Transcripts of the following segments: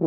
นี่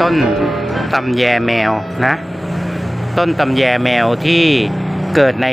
ต้นตำแยแมวนะ ต้นตำแยแมวที่เกิดใน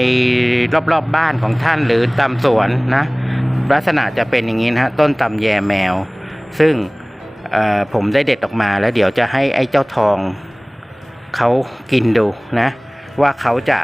รอบๆบบ้านของท่านหรือตามสวนนะ ลักษณะจะเป็นอย่างนี้นะฮะต้นตำแยแมว ซึ่ง ผมได้เด็ดออกมาแล้วเดี๋ยวจะให้ไอ้เจ้าทองเขากินดูนะ ว่าเขาจะ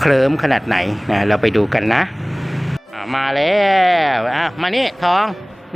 เคลิ้มขนาดไหนนะเราไปดูกันนะมาแล้วอะมานี่ทอง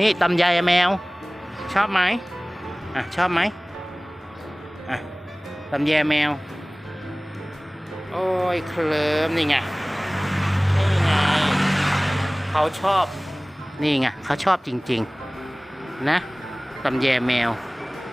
นี่ตำแยแมว ชอบไหมอะชอบไหมอะตำแยแมว โอ้ยเคลิ้มนี่ไงนี่ไงเขาชอบนี่ไงเขาชอบจริง ๆ นะ ตำแยแมว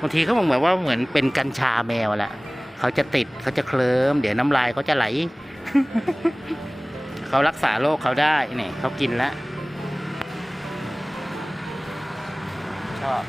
บางทีเขาบอกเหมือนว่าเหมือนเป็นกัญชาแมวแหละเขาจะติดเขาจะเคลิ้มเดี๋ยวน้ำลายเขาจะไหล เขารักษาโรคเขาได้เนี่ยเขากินแล้วชอบ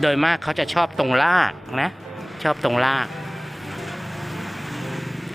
โดยมากเขาจะชอบตรงรากนะ ชอบตรงราก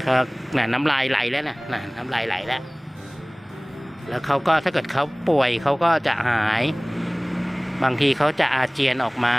เขาน่ะน้ำลายไหลแล้วนะน่ะน้ำลายไหลแล้ว แล้วเขาก็ถ้าเกิดเขาป่วยเขาก็จะหาย บางทีเขาจะอาเจียนออกมา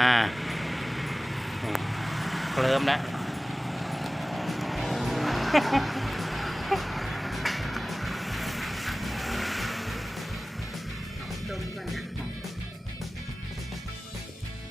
เคลิ้มแล้ว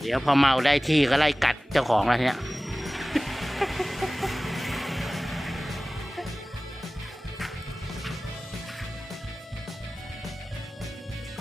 เดี๋ยวพอเมาได้ที่ก็ไล่กัดเจ้าของแล้วเนี่ย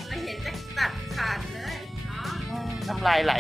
ไม่เห็นจะตัดขาดเลยอ๋อน้ำลายไหล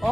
โอ้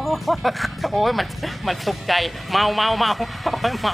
โอ้ยมันมันสุกใจ เมาเมาเมาโอ้ยเมา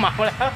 เมาแล้ว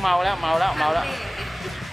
เมาแล้วเมาแล้วเมาแล้ว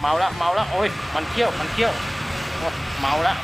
เมาแล้วเมาแล้วโอ้ยมันเที่ยวมันเที่ยว เมาแล้ว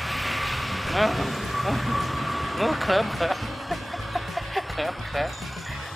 เออเออเอเคลิ้มเคลิ้มเคลิ้มเคลิ้ม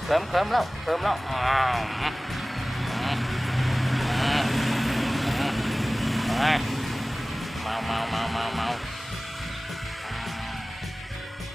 เคลิ้มเคลิ้มแล้วเคลิ้มแล้วอ้าวอืมอืมอืมอืมเอ้ยเมาเมาเมาเมาเมา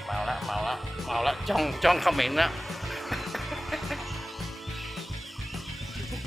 เมาแล้วเมาแล้วเมาแล้วจ้องจ้องเขม็นแล้ว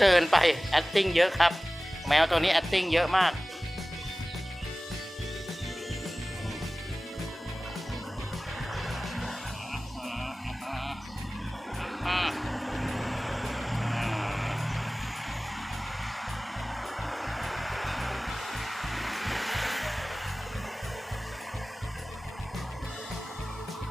เกินไป acting เยอะครับ แมวตัวนี้ acting เยอะมาก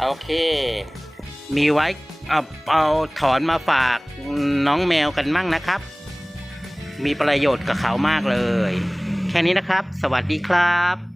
โอเค มีไว้เอาเอาถอนมาฝากน้องแมวกันมั่งนะครับ มีประโยชน์กับเขามากเลย แค่นี้นะครับ สวัสดีครับ